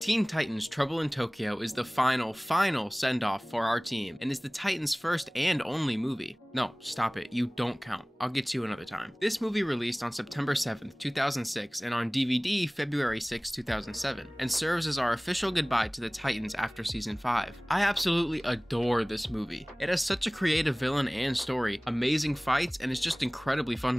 Teen Titans Trouble in Tokyo is the final, final send off for our team and is the Titans' first and only movie. No, stop it, you don't count. I'll get to you another time. This movie released on September 7th, 2006, and on DVD February 6, 2007, and serves as our official goodbye to the Titans after season 5. I absolutely adore this movie. It has such a creative villain and story, amazing fights, and is just incredibly fun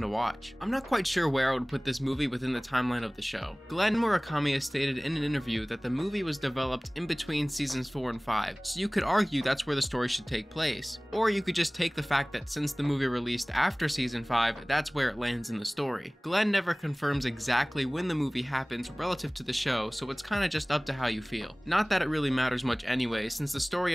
to watch. I'm not quite sure where I would put this movie within the timeline of the show. Glenn Murakami has stated in an interview that the the movie was developed in between seasons 4 and 5, so you could argue that's where the story should take place. Or you could just take the fact that since the movie released after season 5, that's where it lands in the story. Glenn never confirms exactly when the movie happens relative to the show, so it's kinda just up to how you feel. Not that it really matters much anyway, since the story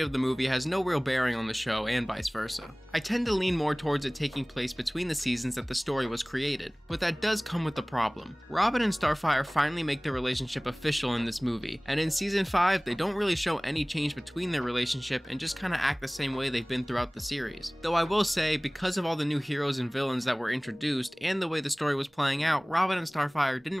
of the movie has no real bearing on the show and vice versa. I tend to lean more towards it taking place between the seasons that the story was created, but that does come with a problem. Robin and Starfire finally make their relationship official in this movie, and in season 5, they don't really show any change between their relationship and just kinda act the same way they've been throughout the series. Though I will say, because of all the new heroes and villains that were introduced and the way the story was playing out, Robin and Starfire didn't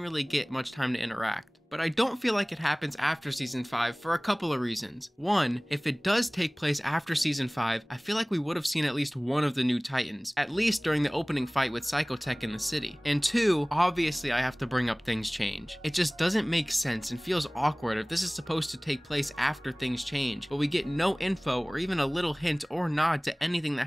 really get much time to interact but I don't feel like it happens after season 5 for a couple of reasons. One, if it does take place after season 5, I feel like we would have seen at least one of the new titans, at least during the opening fight with Psychotech in the city. And two, obviously I have to bring up things change. It just doesn't make sense and feels awkward if this is supposed to take place after things change, but we get no info or even a little hint or nod to anything that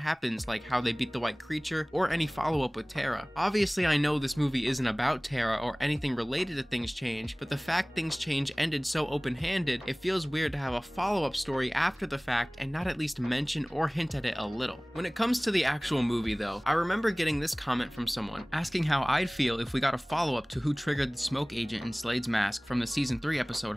happens like how they beat the white creature or any follow-up with Terra. Obviously I know this movie isn't about Terra or anything related to things change, but the fact things change ended so open-handed, it feels weird to have a follow-up story after the fact and not at least mention or hint at it a little. When it comes to the actual movie though, I remember getting this comment from someone, asking how I'd feel if we got a follow-up to who triggered the smoke agent in Slade's mask from the season 3 episode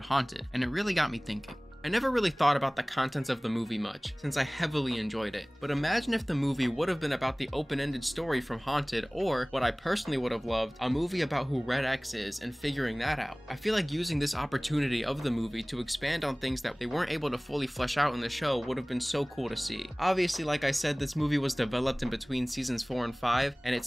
Haunted, and it really got me thinking. I never really thought about the contents of the movie much, since I heavily enjoyed it, but imagine if the movie would have been about the open-ended story from Haunted, or, what I personally would have loved, a movie about who Red X is and figuring that out. I feel like using this opportunity of the movie to expand on things that they weren't able to fully flesh out in the show would have been so cool to see. Obviously, like I said, this movie was developed in between seasons 4 and 5, and it's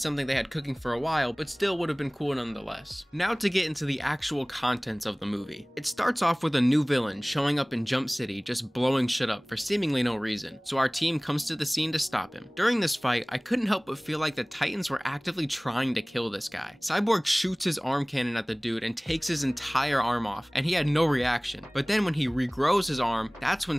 something they had cooking for a while, but still would have been cool nonetheless. Now to get into the actual contents of the movie. It starts off with a new villain showing up in Jump City just blowing shit up for seemingly no reason, so our team comes to the scene to stop him. During this fight, I couldn't help but feel like the Titans were actively trying to kill this guy. Cyborg shoots his arm cannon at the dude and takes his entire arm off, and he had no reaction. But then when he regrows his arm, that's when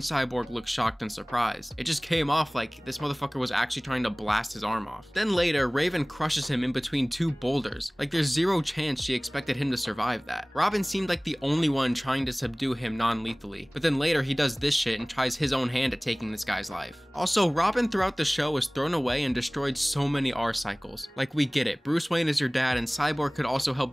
Cyborg looks shocked and surprised. It just came off like this motherfucker was actually trying to blast his arm off. Then later, Raven crushes him in between two boulders. Like there's zero chance she expected him to survive that. Robin seemed like the only one trying to subdue him non-lethally, but then later he does this shit and tries his own hand at taking this guy's life. Also, Robin throughout the show was thrown away and destroyed so many R cycles. Like we get it, Bruce Wayne is your dad and Cyborg could also help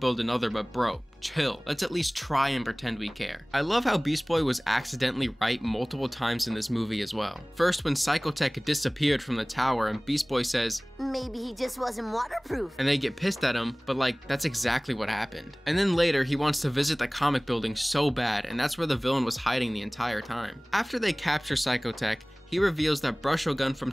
build another, but bro, chill. Let's at least try and pretend we care. I love how Beast Boy was accidentally right multiple times in this movie as well. First when Psychotech disappeared from the tower and Beast Boy says, Maybe he just wasn't waterproof. And they get pissed at him, but like, that's exactly what happened. And then later, he wants to visit the comic building so bad, and that's where the villain was hiding the entire time. After they capture Psychotech, he reveals that Brushogun from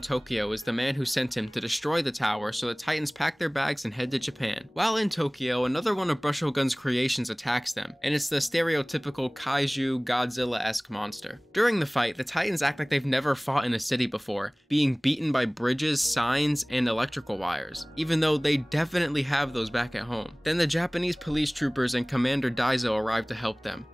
Tokyo is the man who sent him to destroy the tower so the Titans pack their bags and head to Japan. While in Tokyo, another one of Brushogun's creations attacks them, and it's the stereotypical kaiju Godzilla-esque monster. During the fight, the Titans act like they've never fought in a city before, being beaten by bridges, signs, and electrical wires, even though they definitely have those back at home. Then the Japanese police troopers and Commander Daizo arrive to help them,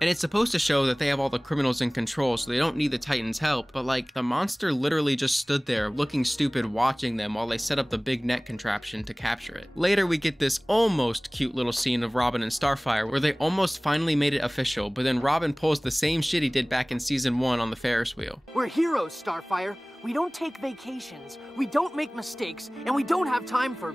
and it's supposed to show that they have all the criminals in control so they don't need the Titans' help, but like, the monster monster literally just stood there looking stupid watching them while they set up the big net contraption to capture it. Later we get this almost cute little scene of Robin and Starfire where they almost finally made it official, but then Robin pulls the same shit he did back in season 1 on the Ferris wheel. We're heroes, Starfire. We don't take vacations, we don't make mistakes, and we don't have time for...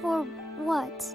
For what?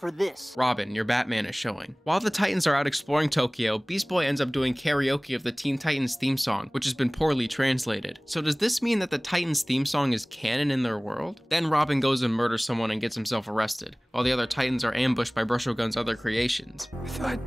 For this. Robin, your Batman is showing. While the Titans are out exploring Tokyo, Beast Boy ends up doing karaoke of the Teen Titans theme song, which has been poorly translated. So does this mean that the Titans theme song is canon in their world? Then Robin goes and murders someone and gets himself arrested, while the other Titans are ambushed by Brushogun's other creations. I thought...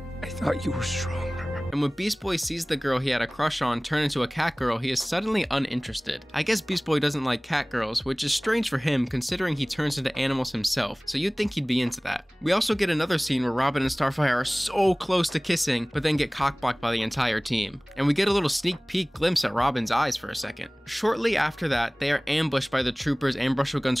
I thought you were stronger. And when Beast Boy sees the girl he had a crush on turn into a cat girl, he is suddenly uninterested. I guess Beast Boy doesn't like cat girls, which is strange for him considering he turns into animals himself, so you'd think he'd be into that. We also get another scene where Robin and Starfire are so close to kissing, but then get cockblocked by the entire team. And we get a little sneak peek glimpse at Robin's eyes for a second. Shortly after that, they are ambushed by the troopers and Brushogun's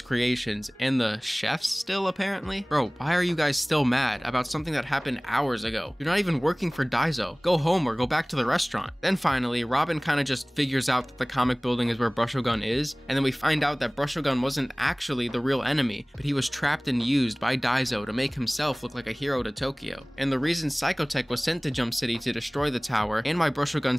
creations, and the chefs still apparently? Bro, why are you guys still mad about something that happened hours ago? You're not even working for Daizo. Go home or go back to the restaurant. Then finally, Robin kind of just figures out that the comic building is where Brushogun is, and then we find out that Brushogun wasn't actually the real enemy, but he was trapped and used by Daizo to make himself look like a hero to Tokyo. And the reason Psychotech was sent to Jump City to destroy the tower, and why Brushogun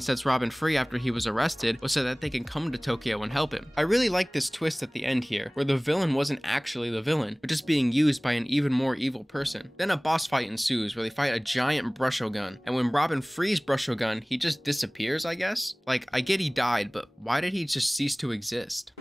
sets Robin free after he was arrested, was so that they can come to Tokyo and help him. I really like this twist at the end here, where the villain wasn't actually the villain, but just being used by an even more evil person. Then a boss fight ensues where they fight a giant Brushogun, and when Robin frees Brushogun, he just disappears, I guess? Like, I get he died, but why did he just cease to exist?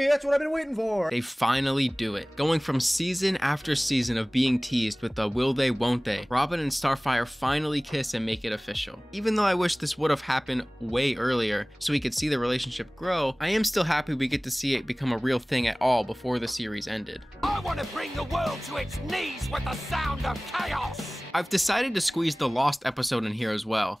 That's what I've been waiting for. They finally do it. Going from season after season of being teased with the will they, won't they, Robin and Starfire finally kiss and make it official. Even though I wish this would have happened way earlier so we could see the relationship grow, I am still happy we get to see it become a real thing at all before the series ended. I want to bring the world to its knees with the sound of chaos! I've decided to squeeze the Lost episode in here as well,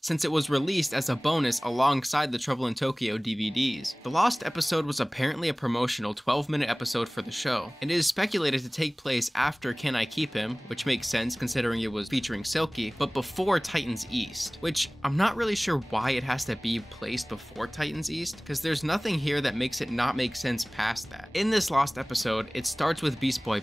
since it was released as a bonus alongside the Trouble in Tokyo DVDs. The Lost episode was apparently a promotional 12 minute episode for the show, and it is speculated to take place after Can I Keep Him, which makes sense considering it was featuring Silky, but before Titans East, which I'm not really sure why it has to be placed before Titans East, because there's nothing here that makes it not make sense past that. In this Lost episode, it starts with Beast Boy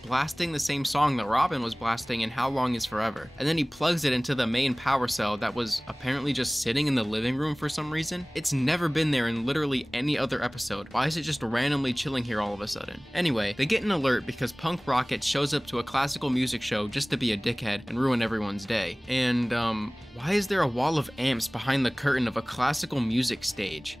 blasting the same song that Robin was blasting in How Long Is Forever, and then he plugs it into the main power cell that was apparently just sitting in the living room for some reason. It's never been there in literally any other episode. Why is it just randomly chilling here all of a sudden? Anyway, they get an alert because Punk Rocket shows up to a classical music show just to be a dickhead and ruin everyone's day. And, um, why is there a wall of amps behind the curtain of a classical music stage?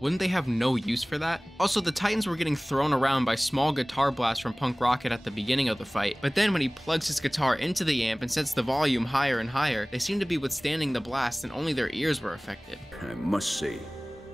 Wouldn't they have no use for that? Also, the Titans were getting thrown around by small guitar blasts from Punk Rocket at the beginning of the fight, but then when he plugs his guitar into the amp and sets the volume higher and higher, they seemed to be withstanding the blast and only their ears were affected. I must say,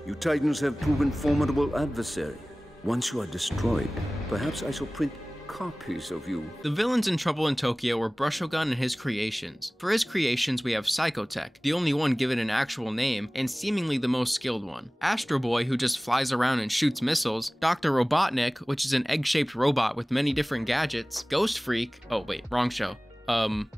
you Titans have proven formidable adversary. Once you are destroyed, perhaps I shall print copies of you. The villains in Trouble in Tokyo were Brushogun and his creations. For his creations, we have Psychotech, the only one given an actual name, and seemingly the most skilled one. Astro Boy, who just flies around and shoots missiles, Dr. Robotnik, which is an egg-shaped robot with many different gadgets, Ghost Freak, oh wait, wrong show, um,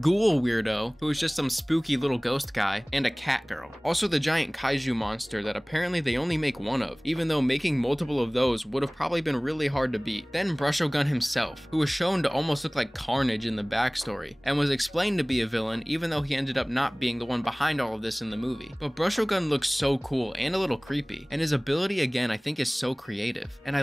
Ghoul Weirdo, who is just some spooky little ghost guy, and a cat girl. Also the giant kaiju monster that apparently they only make one of, even though making multiple of those would have probably been really hard to beat. Then Brushogun himself, who was shown to almost look like Carnage in the backstory, and was explained to be a villain even though he ended up not being the one behind all of this in the movie. But Brushogun looks so cool and a little creepy, and his ability again I think is so creative. And I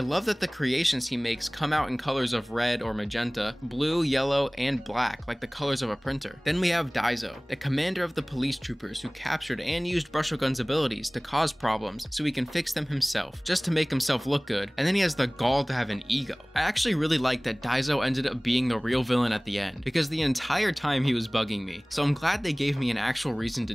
love that the creations he makes come out in colors of red or magenta, blue, yellow, and black, like the colors of a printer. Then we have Daizo, the commander of the police troopers who captured and used Brushogun's abilities to cause problems so he can fix them himself, just to make himself look good, and then he has the gall to have an ego. I actually really like that Daizo ended up being the real villain at the end, because the entire time he was bugging me, so I'm glad they gave me an actual reason to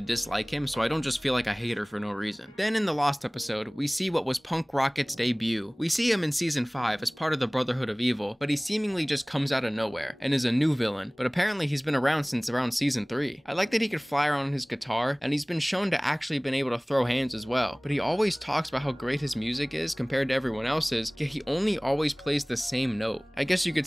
dislike him so I don't just feel like a hater for no reason. Then in the last episode, we see what was Punk Rocket's debut. We see him in season 5 as part of the Brotherhood of Evil, but he seemingly just comes out of nowhere, and is a new villain, but apparently he's been around since around season 3. I like that he could fly around on his guitar, and he's been shown to actually been able to throw hands as well, but he always talks about how great his music is compared to everyone else's, yet he only always plays the same note. I guess you could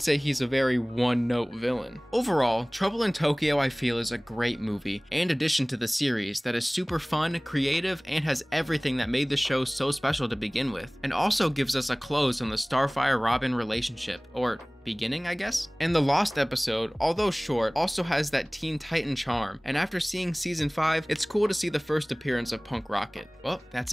say he's a very one-note villain. Overall, Trouble in Tokyo I feel is a great movie, and addition to the series that is super fun, creative, and has everything that made the show so special to begin with, and also gives us a close on the Starfire-Robin relationship, or beginning, I guess. And the Lost episode, although short, also has that Teen Titan charm. And after seeing season 5, it's cool to see the first appearance of Punk Rocket. Well, that's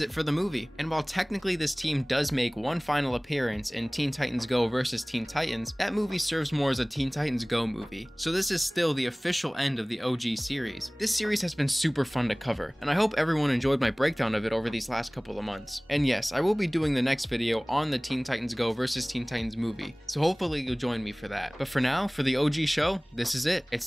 it for the movie. And while technically this team does make one final appearance in Teen Titans Go versus Teen Titans, that movie serves more as a Teen Titans Go movie. So this is still the official end of the OG series. This series has been super fun to cover, and I hope everyone enjoyed my breakdown of it over these last couple of months. And yes, I will be doing the next video on the Teen Titans Go versus Teen Titans movie, so hopefully you'll join me for that. But for now, for the OG show, this is it. It's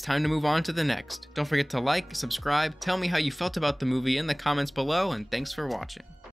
time to move on to the next. Don't forget to like, subscribe, tell me how you felt about the movie in the comments below, and thanks for watching.